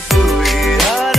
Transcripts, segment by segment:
एक तू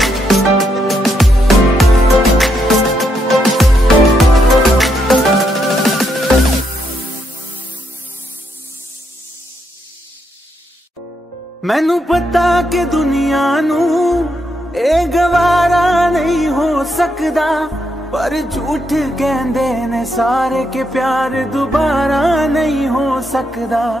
ਸਕਦਾ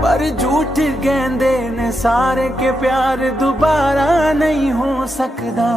ਪਰ ਝੂਠ ਗੈਂਦੇ ਨੇ ਸਾਰੇ ਕੇ ਪਿਆਰ ਦੁਬਾਰਾ ਨਹੀਂ ਹੋ ਸਕਦਾ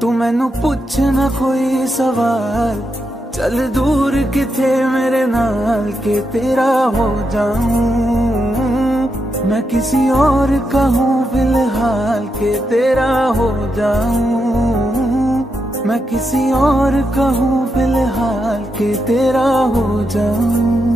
ਤੂੰ ਮੈਨੂੰ ਪੁੱਛ ਨਾ ਕੋਈ ਸਵਾਲ ਚੱਲ ਦੂਰ ਕਿਥੇ ਮੇਰੇ ਨਾਲ ਕਿ ਤੇਰਾ ਹੋ ਜਾਉਂ ਮੈਂ ਕਿਸੇ ਔਰ ਕਾ ਹੂੰ ਫਿਲਹਾਲ ਕਿ ਤੇਰਾ ਹੋ ਜਾਉਂ मैं किसी और कहूँ फ़िलहाल के तेरा हो जाऊँ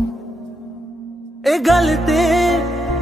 ए गलत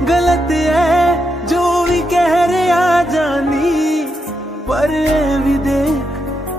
गलत है, जो भी कह रहा जानी। पर भी देख,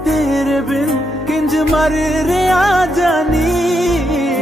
तेरे बिन किंज मर रहा जानी।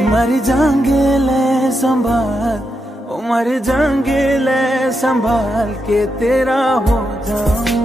मर जाएँगे, ले संभाल, ओ मर जाएँगे, ले संभाल के तेरा हो जाऊँ।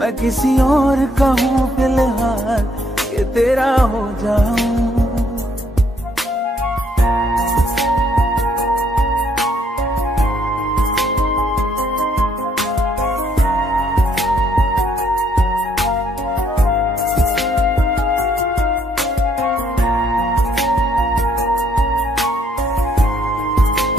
मैं किसी और कहूँ फ़िलहाल के तेरा हो जाऊँ।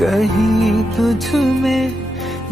कहीं तुझ में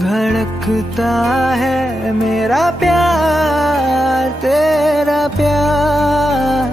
धड़कता है मेरा प्यार, तेरा प्यार,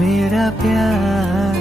मेरा प्यार,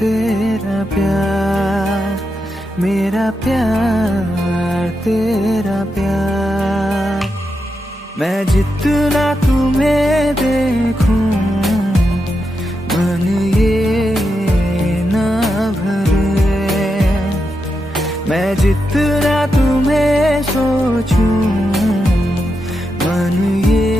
तेरा प्यार, मेरा प्यार, तेरा प्यार। मैं जितना तुम्हें देखूँ मैं जितना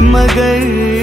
मगर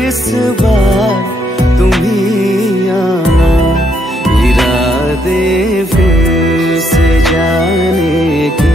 इस बार तुम्हें आना। इरादे फिर से जाने के।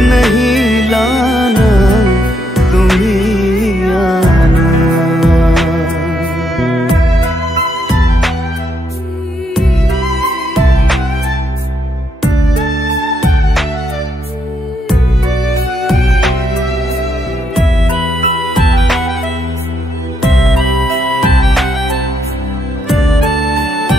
नहीं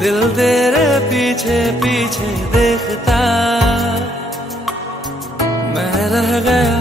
दिल तेरे पीछे पीछे देखता। मैं रह गया,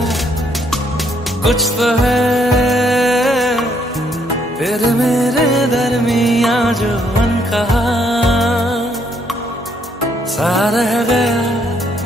कुछ तो है। फिर मेरे दरमिया जो मन कहा। सा रह गया,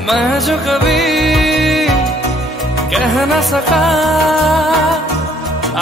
मैं जो कभी कह न सका।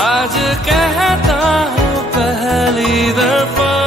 आज कहता हूँ, पहली दफ़ा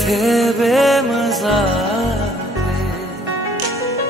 थे बेमजा।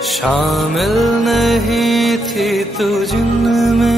शामिल नहीं थी तू जिनमें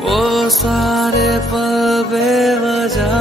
वो सारे पल बेवजह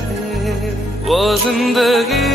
थे। वो ज़िंदगी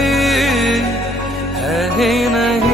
है ही नहीं।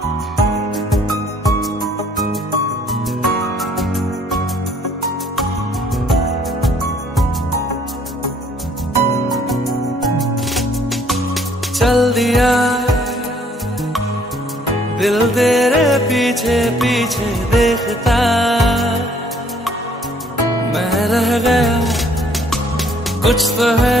कुछ तो है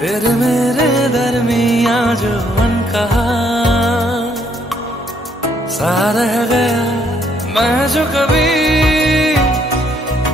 तेरे मेरे दरमिया जो मन कहा सा रह गया मैं जो कभी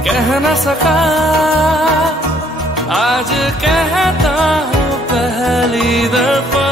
कह न सका। आज कहता हूँ पहली दफ़ा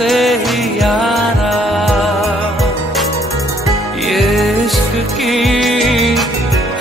से ही यारा। ये इश्क की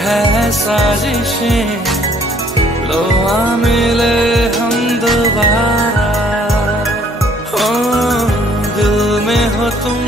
है साजिशें लो आ मिले हम दोबारा। हो, दिल में हो तुम,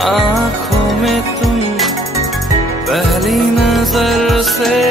आँखों में तुम, पहली नज़र से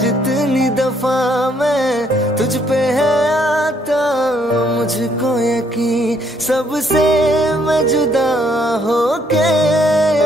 जितनी दफ़ा मैं तुझ पे है आता, मुझको यकीन सबसे मैं जुदा हो के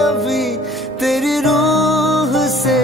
अभी तेरी रूह से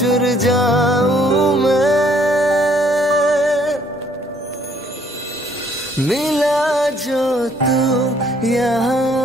जुड़ जाऊँ मैं। मिला जो तू यहाँ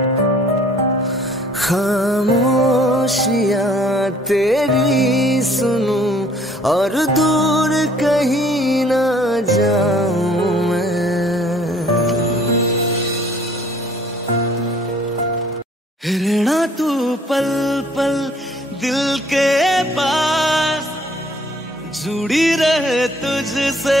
तुझसे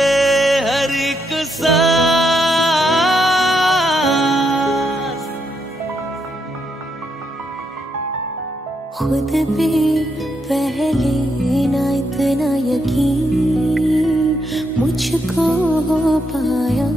हर एक सांस। खुद भी पहले ना इतना यकीन मुझको हो पाया।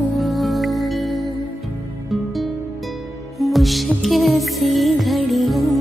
मुश्किल सी घड़ियों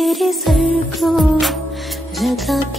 तेरे सर को लगा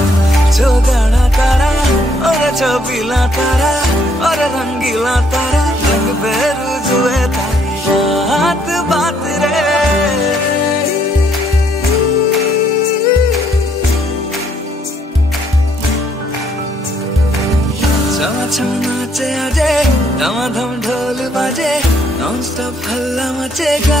दमाधम ढोल बजे नॉन स्टॉप हल्ला मचेगा।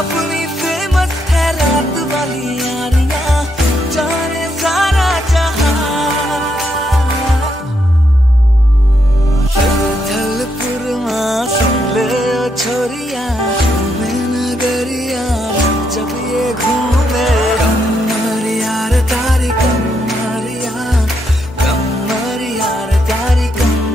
अपनी फ़ेमस है रात वाली।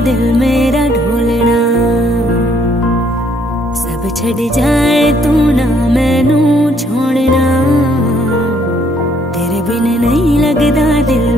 दिल मेरा ढोलना। सब छड़ जाए तू ना मैनू छोड़ना। तेरे बिन नहीं लगता दिल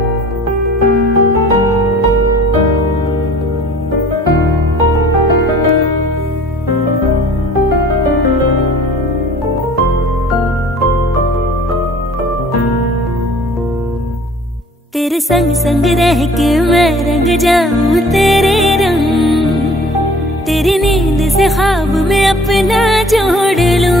संग रह के मैं रंग जाऊँ तेरे रंग। तेरी नींद से ख्वाब में अपना जोड़ लूँ।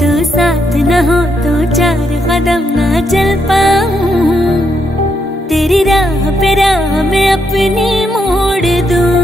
तू साथ न हो तो चार कदम ना चल पाऊँ। तेरी राह पे राह में अपनी मोड़ दूँ।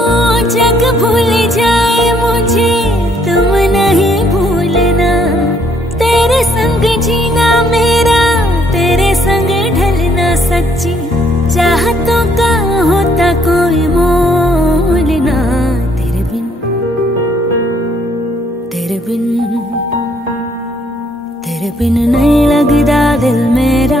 बिन नहीं लगदा दिल मेरा।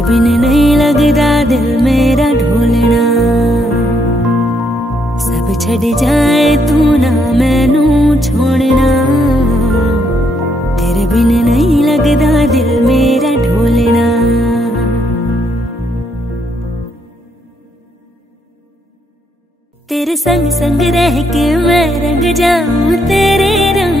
संग रह के मैं रंग जाऊँ तेरे रंग।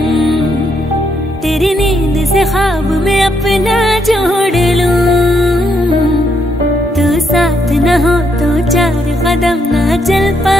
तेरी नींद से ख्वाब में अपना जोड़ लूँ। तू साथ न हो तो चार कदम ना चल पाऊँ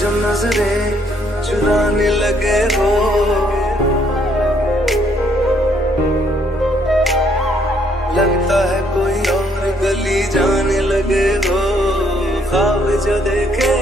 जब नजरे चुराने लगे हो। लगता है कोई और गली जाने लगे हो। खाब जो देखे,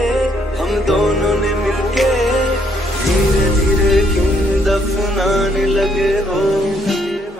हम दोनों ने मिलके धीरे धीरे क्यों दफनाने लगे हो।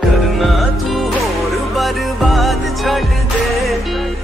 करना तू और बर्बाद छट दे,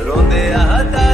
रोंदे आता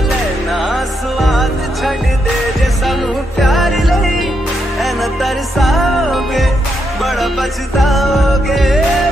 ਸਵਾਦ ਛੱਡ ਦੇ ਜੇ ਸਾਨੂੰ ਪਿਆਰ ਲਈ ਐਨਾ ਤਰਸਾਓਗੇ ਬੜਾ पछताओगे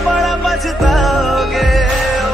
बड़ा पछताओगे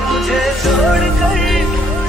मुझे छोड़ कर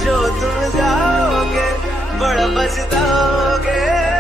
जो तुम जाओगे बड़ा पछताओगे बड़ा पछताओगे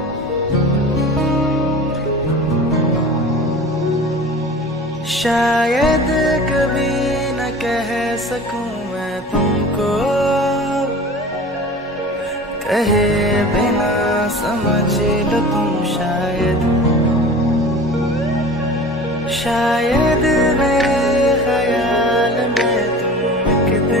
शायद मेरे ख्याल में तुम कितने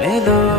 मिलो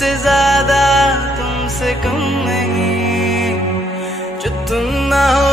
मुझसे ज़्यादा तुमसे कम नहीं। जो तुम ना हो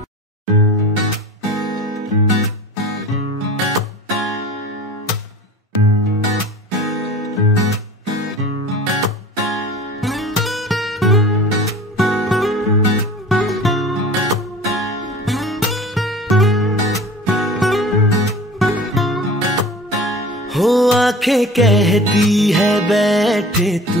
कहती है, बैठे तू,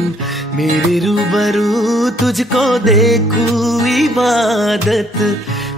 मेरे रूबरू, तुझको देखू इबादत,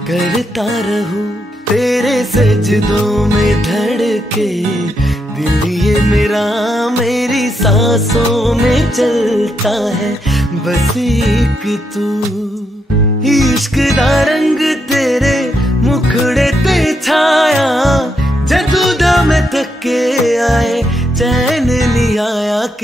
करता रहू तेरे सजदों में धड़के, दिल ये मेरा, मेरी सांसों में चलता है, बस एक तू। इश्क का रंग तेरे मुखड़े पे छाया, जदूदा में थके आए, चैन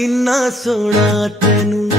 ਕਿੰਨਾ ਸੋਹਣਾ ਤੈਨੂੰ,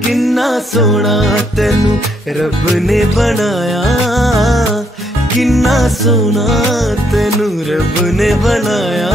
ਕਿੰਨਾ ਸੋਹਣਾ ਤੈਨੂੰ ਰੱਬ ਨੇ ਬਣਾਇਆ। ਕਿੰਨਾ ਸੋਹਣਾ ਤੈਨੂੰ ਰੱਬ ਨੇ ਬਣਾਇਆ।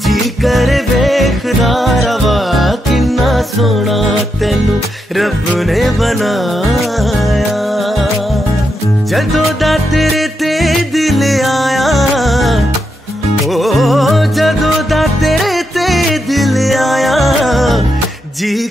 ਜੀ ਕਰ ਵੇਖਦਾ ਰਵਾ, ਕਿੰਨਾ ਸੋਹਣਾ ਤੈਨੂੰ ਰੱਬ ਨੇ ਬਣਾਇਆ।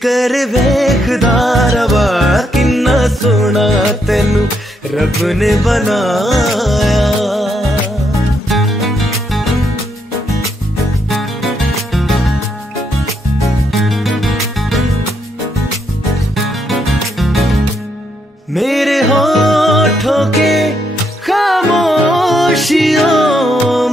ਜ਼ਿਕਰ ਵੇਖਦਾ ਰਵਾ ਕਿੰਨਾ ਸੋਹਣਾ ਤੈਨੂੰ ਰੱਬ ਨੇ ਬਣਾਇਆ।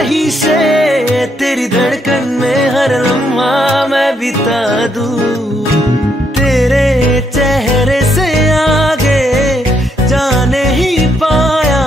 ही से तेरी धड़कन में हर लम्हा मैं बिता दू। तेरे चेहरे से आगे जाने ही पाया,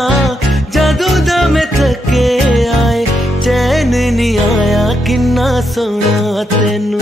जादू दम थके आए। चैन नहीं आया, किन्ना सोना तेनू।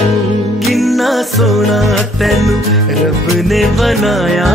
किन्ना सोना तेनू, रब ने बनाया।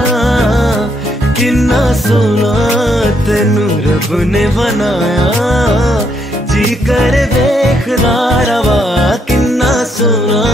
किन्ना सोना तेनू रब ने बनाया जी कर देखदा रवा किन्ना सोना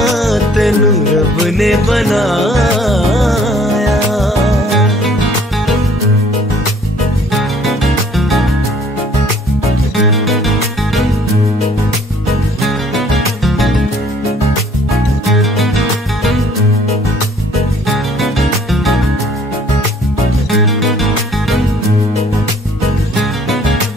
तेनू रब ने बनाया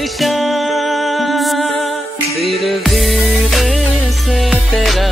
बेनिशान धीरे धीरे से तेरा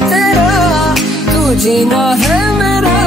तेरा, तू जीना है मेरा।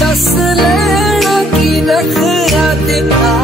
दस लेना की नखरा दिखा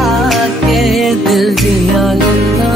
के दिल दिया लगा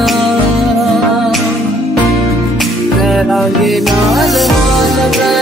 तेरा ये नाल रह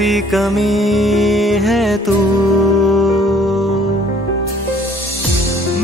ऐसी कमी है तू।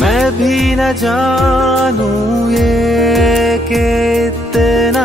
मैं भी न जानू ये कि इतना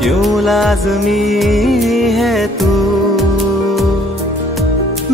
क्यों लाजमी है तू।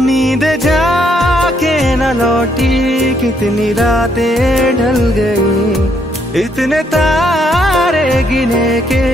नींद जाके न लौटी, कितनी रातें ढल गई। इतने तारे गिने के,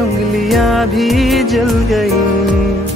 उंगलियाँ भी जल गई।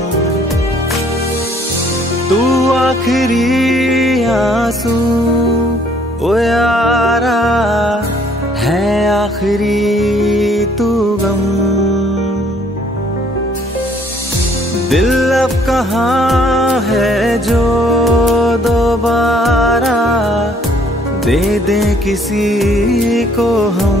किसी को हम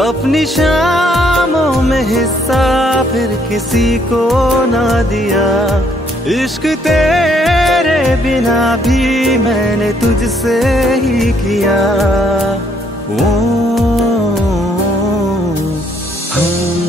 अपनी शामों में हिस्सा फिर किसी को ना दिया। इश्क तेरे बिना भी मैंने तुझसे ही किया। ओ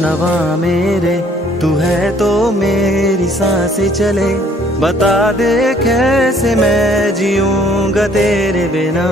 नवा मेरे, तू है तो मेरी साँसें चले। बता दे कैसे मैं जीऊँगा तेरे बिना।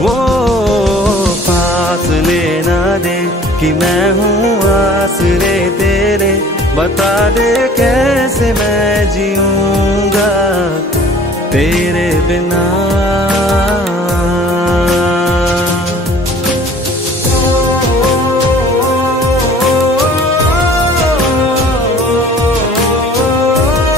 वो पास लेना दे कि मैं हूँ आसरे तेरे। बता दे कैसे मैं जीऊँगा तेरे बिना।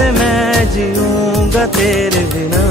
कैसे मैं जीऊँगा तेरे बिना।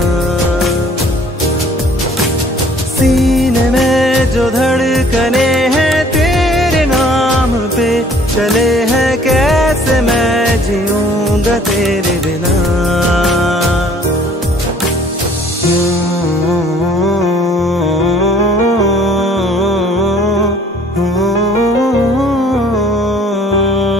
सीने में जो धड़कने हैं तेरे नाम पे, चले हैं कैसे मैं जीऊँगा तेरे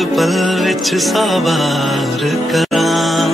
ਪਲ ਵਿੱਚ ਸਾਵਾਰ ਕਰਾਂ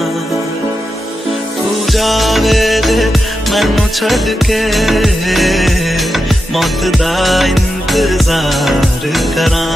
ਤੂੰ ਜਾਵੇ ਦੇ ਮੈਨੂੰ ਛੱਡ ਕੇ ਮੌਤ ਦਾ ਇੰਤਜ਼ਾਰ ਕਰਾਂ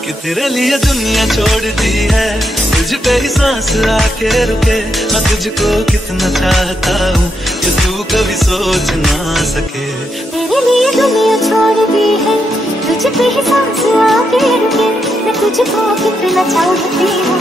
कि तेरे लिए दुनिया छोड़ दी है तुझ पे ही सांस आके रुके मैं तुझको कितना चाहता हूँ कि तू कभी सोच ना सके तेरे लिए दुनिया छोड़ दी है तुझ पे ही सांस आके रुके। मैं तुझको कितना चाहती हूँ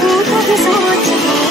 तू कभी सोच।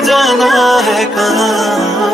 जाना है कहाँ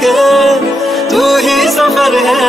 के? तू ही सफ़र है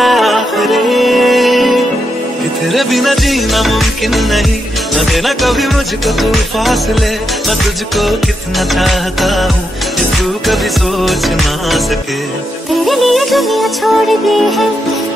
तेरे बिना जीना मुमकिन नहीं। न देना कभी मुझको तू फासले। मैं तुझको कितना चाहता हूँ कि तू कभी सोच ना सके। तेरे लिए दुनिया छोड़ दी है।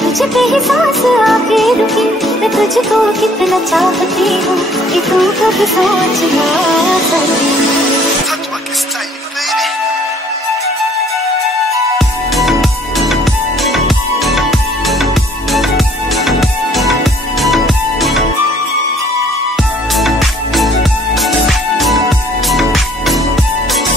तुझ ही सांस आके रुकी। मैं तुझको कितना चाहती हूँ कि तू कभी सोच ना सके।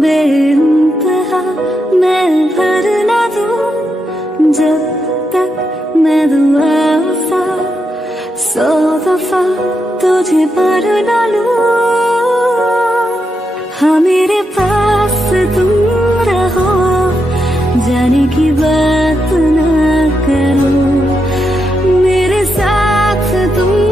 बेइंतहा मैं भर ना दूँ जब तक मैं दुआ सौ दफ़ा तुझे पर ना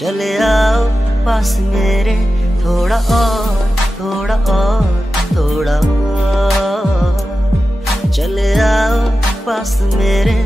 चले आओ पास मेरे, थोड़ा और थोड़ा और थोड़ा और। चले आओ पास मेरे,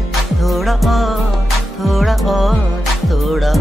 थोड़ा और थोड़ा और, थोड़ा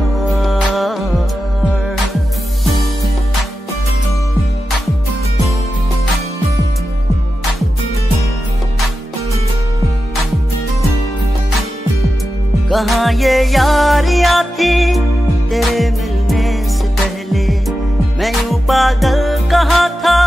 कहाँ ये यारियाँ तेरे मिलने से पहले मैं यूँ पागल कहा था?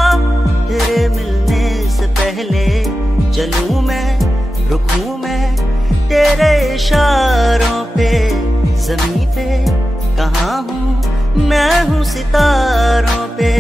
तेरे मिलने से पहले जलूं मैं, रुकूं मैं तेरे इशारों पे? जमी पे कहाँ हूँ? मैं हूँ सितारों पे।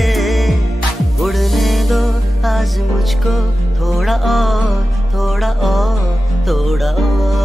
उड़ने दो आज मुझको, थोड़ा और थोड़ा और थोड़ा और।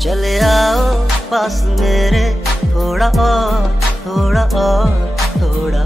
चले आओ पास मेरे थोड़ा और थोड़ा और, थोड़ा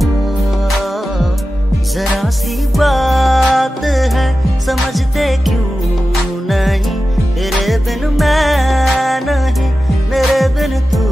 जरा सी बात है, समझते क्यों नहीं? तेरे बिन मैं नहीं, मेरे बिन तू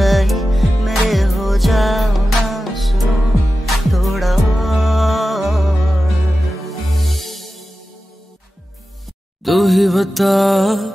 नहीं। मेरे हो जाओ ना, सुनो, थोड़ा और। तू ही बता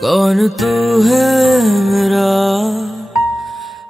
कौन तू है मेरा?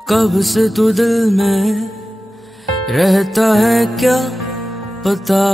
कब से तू दिल में रहता है क्या पता?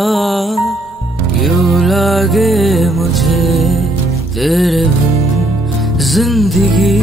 क्यों लागे मुझे तेरे बिन ज़िंदगी?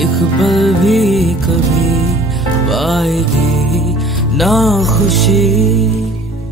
एक पल भी कभी पाएगी ना खुशी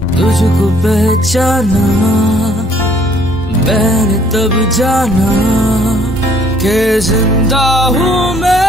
तुझको पहचाना मैंने तब जाना के ज़िंदा हूँ मैं।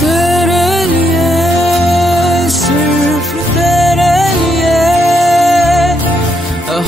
तेरे लिए, सिर्फ़ तेरे लिए,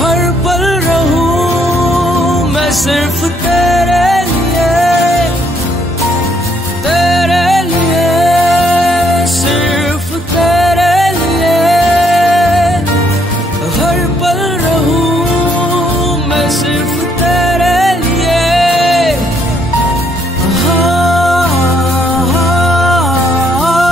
हर पल रहूँ मैं सिर्फ़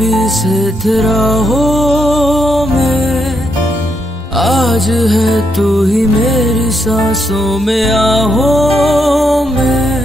अजनबी से हो मैं। आज है तू ही मेरी सांसों में आहो मैं।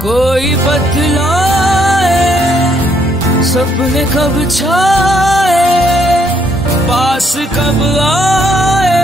कोई बतलाए, सपने कब छाए, पास कब आए?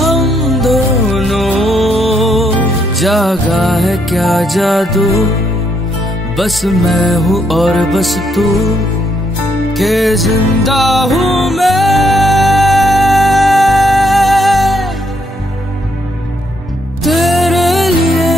हम दोनों, जागा है क्या जादू? बस मैं हूँ और बस तू के ज़िंदा हूँ मैं। तेरे लिए,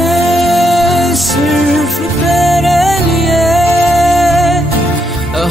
सिर्फ़ तेरे लिए,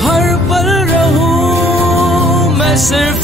हर पल रहूँ मैं सिर्फ़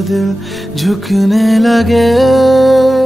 दिल झुकने लगे।